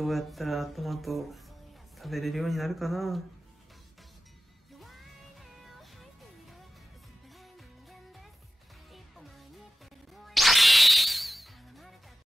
どうやったらトマト食べれるようになるかな。